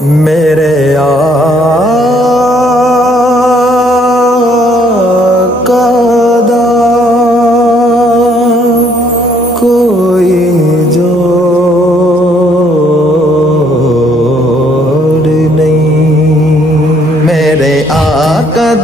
मेरे आका दा को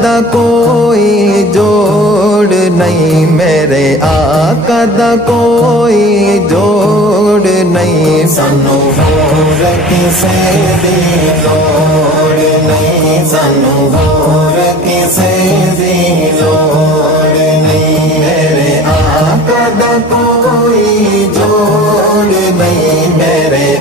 ਦਾ ਕੋਈ ਜੋੜ ਨਹੀਂ ਮੇਰੇ ਆਕਾ ਦਾ ਕੋਈ ਜੋੜ ਨਹੀਂ। ਸਾਨੂੰ ਹੋਰ ਕਿਸੇ ਦੀ ਲੋੜ ਨਹੀਂ। ਸਾਨੂੰ ਹੋਰ ਕਿਸੇ ਦੀ ਲੋੜ ਨਹੀਂ। ਮੇਰੇ ਆਕਾ ਦਾ ਕੋਈ ਜੋੜ ਨਹੀਂ। ਮੇਰੇ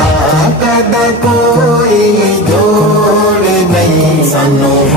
ਆਕਾ ਦਾ ਕੋਈ ਜੋੜ ਨਹੀਂ। ਸਾਨੂੰ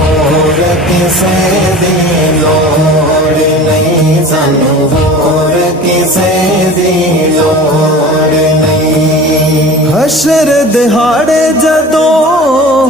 ਕਿਸੇ ਦੀ ਲੋੜ ਨਹੀਂ ਸਾਨੂੰ ਹੋਰ ਕਿਸੇ ਦੀ ਲੋੜ ਨਹੀਂ ਹਸ਼ਰ ਦਿਹਾੜੇ ਜਦੋਂ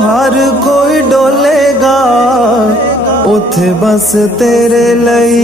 ਹਰ ਕੋਈ ਡੋਲੇਗਾ ਉਥੇ ਬਸ ਤੇਰੇ ਲਈ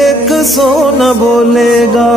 ਇੱਕ ਸੋਨਾ ਬੋਲੇਗਾ,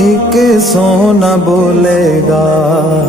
ਇੱਕ ਸੋਨਾ ਬੋਲੇਗਾ।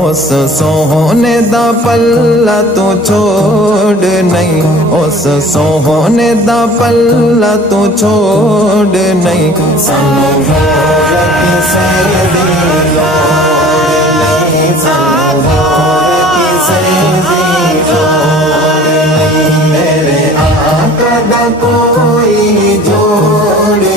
ਉਸ ਸੋਹਣੇ ਦਾ ਪੱਲਾ ਤੂੰ ਛੋੜ ਨਹੀਂ, ਉਸ ਸੋਹਣੇ ਦਾ ਪੱਲਾ ਤੂੰ ਛੋੜ ਨਹੀਂ। ਸਾਨੂੰ ਹੋਰ ਕਿਸੇ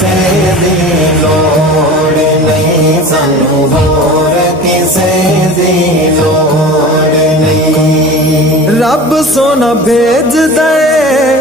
ਕਿਸੇ ਦੀ ਲੋੜ ਨਹੀਂ ਸਾਨੂੰ ਹੋਰ ਕਿਸੇ ਦੀ ਲੋੜ ਨਹੀਂ ਰੱਬ ਸੋਨਾ ਭੇਜਦਾ ਏ,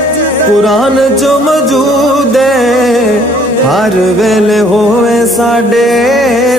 ਕੁਰਾਨ ਜੋ ਮੌਜੂਦ ਏ। ਹਰ ਵੇਲੇ ਹੋਵੇ ਸਾਡੇ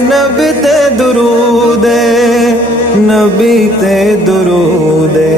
ਨਬੀ ਤੇ ਦਰੂਦ ਏ, ਨਬੀ ਤੇ ਦਰੂਦ ਏ।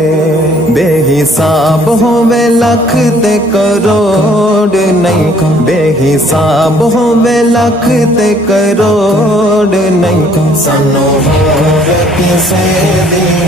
बेहिसाब होवे लख ते करोड़ नहीं। बेहिसाब होवे लख ते करोड़ नहीं। सानू होवे किसे दी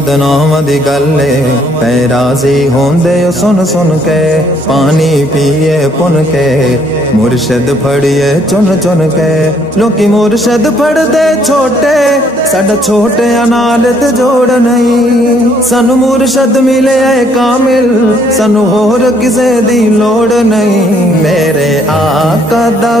ਕਿਆਮਤ ਦੀ ਗੱਲ ਏ। ਪੈ ਰਾਜ਼ੀ ਹੁੰਦੇ ਓ, ਸੁਣ ਸੁਣ ਕੇ, ਪਾਣੀ ਪੀਏ ਪੁਨ ਕੇ। ਮੁਰਸ਼ਦ ਫੜੀਏ ਚੁਨ ਚੁਨ ਕੇ। ਲੋਕੀ ਮੁਰਸ਼ਦ ਫੜਦੇ ਛੋਟੇ, ਸਾਡਾ ਛੋਟਿਆਂ ਨਾਲ ਤੇ ਜੋੜ ਨਹੀਂ। ਸਾਨੂੰ ਮੁਰਸ਼ਦ ਮਿਲਿਆ ਏ ਕਾਮਿਲ, ਸਾਨੂੰ ਹੋਰ ਕਿਸੇ ਦੀ ਲੋੜ ਨਹੀਂ। ਮੇਰੇ ਆਕਾ ਦਾ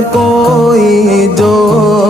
ਕੋਈ ਜੋ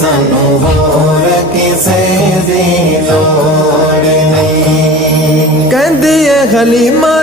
ਸਾਨੂੰ ਹੋਰ ਕਿਸੇ ਦੀ ਲੋੜ ਨਹੀਂ। ਕਹਿੰਦੀ ਏ ਹਲੀਮਾ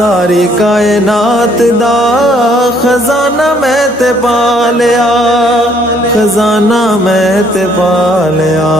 सारी कायनात दा खजाना मैं ते पालिया, खजाना मैं ते पालिया।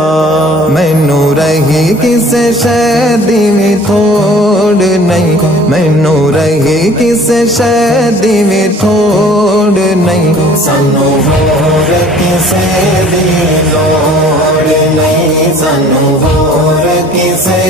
मैनू रही किसे शै दी थोड़ नहीं, मैनू रही किसे शै दी थोड़ नहीं। सानू होर किसे दी लोड़ नहीं, सानू होर किसे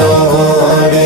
लोड़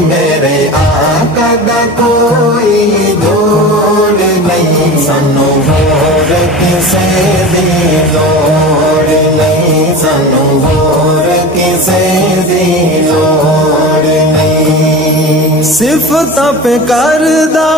ਮੇਰੇ ਆਕਾ ਦਾ ਕੋਈ ਜੋੜ ਨਹੀਂ। ਸਾਨੂੰ ਹੋਰ ਕਿਸੇ ਦੀ ਲੋੜ ਨਹੀਂ। ਸਾਨੂੰ ਹੋਰ ਕਿਸੇ ਦੀ ਲੋੜ ਨਹੀਂ। ਸਿਫਤਾਂ ਪੇ ਕਰਦਾ,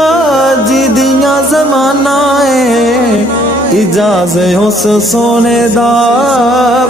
ਜਿਦੀਆਂ ਜ਼ਮਾਨਾ ਏ। इजाज उस सोने दा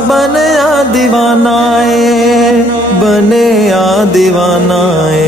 बनया दीवाना ए बनया दीवाना ए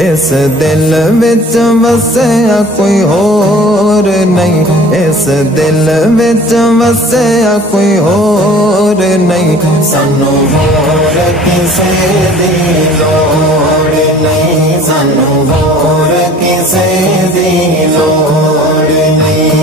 इस दिल बिच बसया कोई होर नहीं, इस दिल बिच बसया कोई होर नहीं। सानू होर किसे दी लोड़ नहीं, सानू होर किसे दी लोड़ नहीं।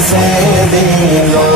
sevdiğim